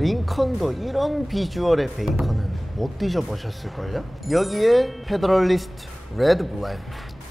링컨도 이런 비주얼의 베이컨은 못 드셔보셨을걸요? 여기에 Federalist Red Blend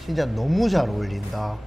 진짜 너무 잘 어울린다.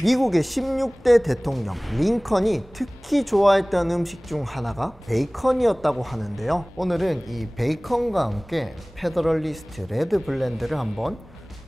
미국의 16대 대통령 링컨이 특히 좋아했던 음식 중 하나가 베이컨이었다고 하는데요. 오늘은 이 베이컨과 함께 Federalist Red Blend를 한번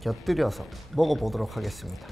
곁들여서 먹어보도록 하겠습니다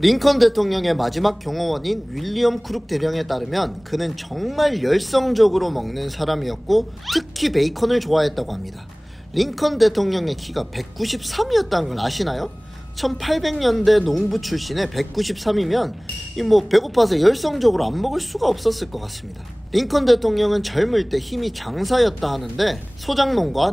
링컨 대통령의 마지막 경호원인 윌리엄 크룩 대령에 따르면 그는 정말 열성적으로 먹는 사람이었고 특히 베이컨을 좋아했다고 합니다. 링컨 대통령의 키가 193이었다는 걸 아시나요? 1800년대 농부 출신의 193이면 이 뭐 배고파서 열성적으로 안 먹을 수가 없었을 것 같습니다. 링컨 대통령은 젊을 때 힘이 장사였다 하는데 소작농과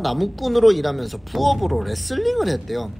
나무꾼으로 일하면서 부업으로 레슬링을 했대요.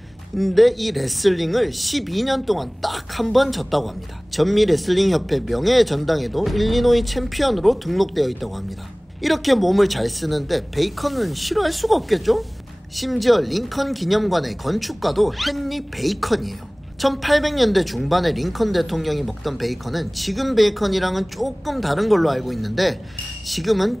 근데 이 레슬링을 12년 동안 딱 한 번 졌다고 합니다. 전미 레슬링 협회 명예 전당에도 일리노이 챔피언으로 등록되어 있다고 합니다. 이렇게 몸을 잘 쓰는데 베이컨은 싫어할 수가 없겠죠? 심지어 링컨 기념관의 건축가도 헨리 베이컨이에요. 1800년대 중반에 링컨 대통령이 먹던 베이컨은 지금 베이컨이랑은 조금 다른 걸로 알고 있는데 지금은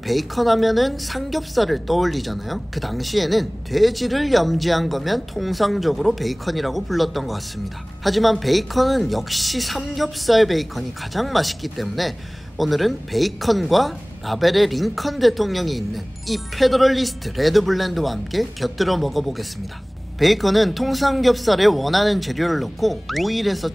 베이컨 하면은 삼겹살을 떠올리잖아요. 그 당시에는 돼지를 염지한 거면 통상적으로 베이컨이라고 불렀던 것 같습니다. 하지만 베이컨은 역시 삼겹살 베이컨이 가장 맛있기 때문에 오늘은 베이컨과 라벨에 링컨 대통령이 있는 이 Federalist Red Blend와 함께 곁들여 먹어보겠습니다. 베이컨은 통삼겹살에 원하는 재료를 넣고 5일에서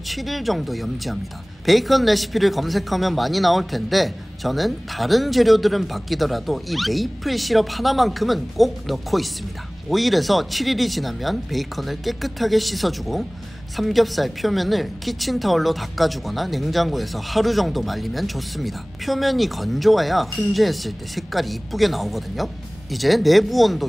7일 정도 염지합니다. 베이컨 레시피를 검색하면 많이 나올 텐데 저는 다른 재료들은 바뀌더라도 이 메이플 시럽 하나만큼은 꼭 넣고 있습니다. 5일에서 7일이 지나면 베이컨을 깨끗하게 씻어주고 삼겹살 표면을 키친타월로 닦아주거나 냉장고에서 하루 정도 말리면 좋습니다. 표면이 건조해야 훈제했을 때 색깔이 이쁘게 나오거든요. 이제 내부 온도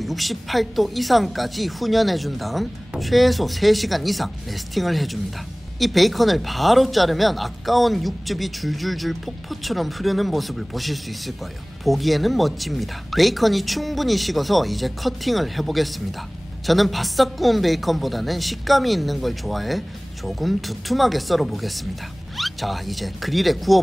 68도 이상까지 훈연해 준 다음 최소 3시간 이상 레스팅을 해줍니다. 이 베이컨을 바로 자르면 아까운 육즙이 줄줄줄 폭포처럼 흐르는 모습을 보실 수 있을 거예요. 보기에는 멋집니다. 베이컨이 충분히 식어서 이제 커팅을 해보겠습니다. 저는 바싹 구운 베이컨보다는 식감이 있는 걸 좋아해 조금 두툼하게 썰어 보겠습니다. 자, 이제 그릴에 구워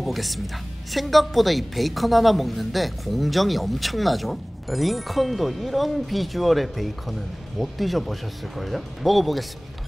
보겠습니다. 생각보다 이 베이컨 하나 먹는데 공정이 엄청나죠? 링컨도 이런 비주얼의 베이컨은 못 드셔보셨을걸요? 먹어보겠습니다.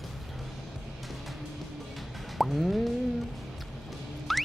음,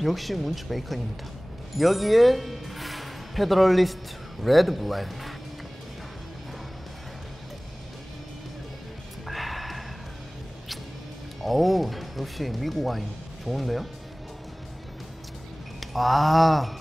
역시 문츠 베이컨입니다. 여기에 Federalist Red Blend. 어우, 역시 미국 와인 좋은데요? 아,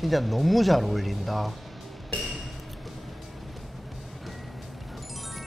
진짜 너무 잘 어울린다.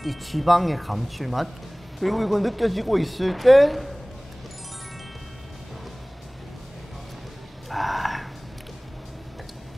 이 지방의 감칠맛 그리고 이거 느껴지고 있을 때 아,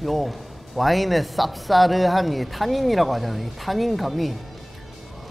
요 와인의 쌉싸르한 이 타닌이라고 하잖아요. 이 타닌감이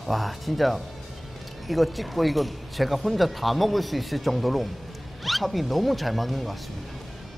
와 진짜 이거 찍고 이거 제가 혼자 다 먹을 수 있을 정도로 합이 너무 잘 맞는 것 같습니다.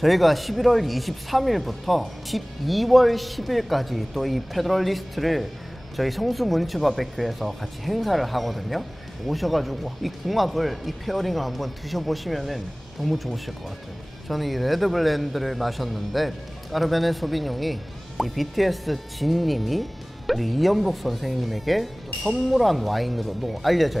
저희가 11월 23일부터 12월 10일까지 또 이 페더럴리스트를 저희 성수 문츠 바베큐에서 같이 행사를 하거든요. 오셔가지고 이 궁합을 이 pairing을 한번 드셔보시면은 너무 좋으실 것 같아요. 저는 이 red blend를 마셨는데 까베르네 소비뇽이 이 BTS 진님이 우리 이연복 선생님에게 선물한 와인으로도 알려져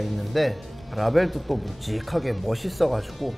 있는데 라벨도 또 묵직하게 멋있어가지고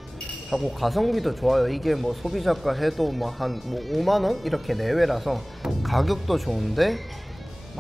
하고 가성비도 좋아요. 이게 뭐 소비자가 해도 뭐 한뭐 5만 원 이렇게 내외라서 가격도 좋은데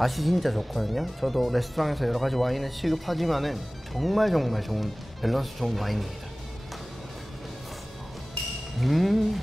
맛이 진짜 좋거든요. 저도 레스토랑에서 여러 가지 와인을 취급하지만은 정말 정말 좋은 밸런스 좋은 와인입니다. 음.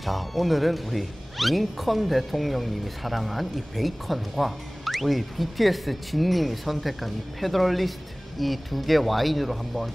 자, 오늘은 우리 링컨 대통령님이 사랑한 이 베이컨과 우리 BTS 진님이 선택한 이 페더럴리스트 이 두 개 와인으로 한번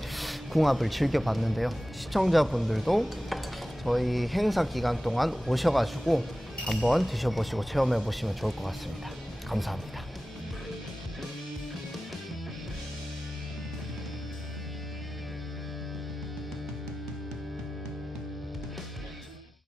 궁합을 즐겨봤는데요. 시청자분들도 저희 행사 기간 동안 오셔가지고 한번 드셔보시고 체험해 보시면 좋을 것 같습니다. 감사합니다.